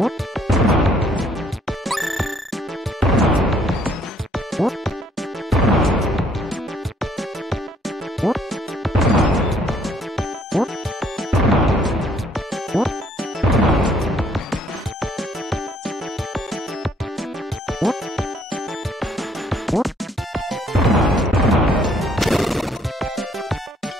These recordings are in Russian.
What?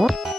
お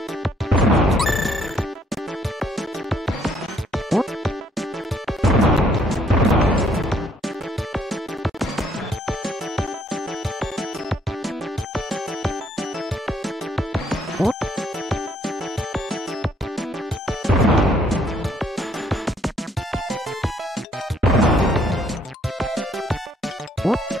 What?